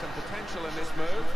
some potential in this move.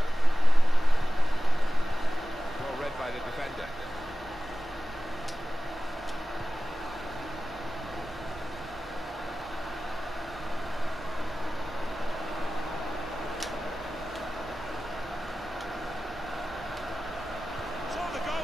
Well read by the defender.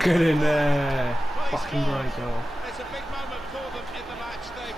Good in there. Fucking great goal. It's a big moment for them in the match. They've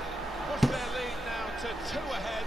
pushed their lead now to two ahead.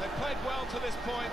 They've played well to this point,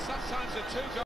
sometimes a two-goal